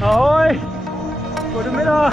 Ahoi! Guten Mittag!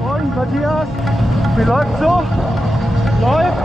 Und Matthias, wie läuft's so? Läuft?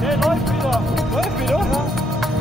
Nee, läuft wieder. Läuft wieder?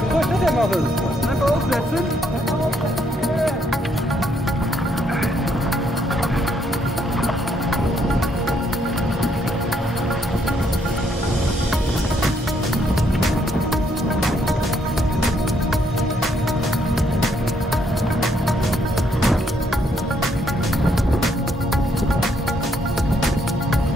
Wie soll ich das denn machen? Einfach aufsetzen.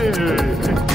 Hey!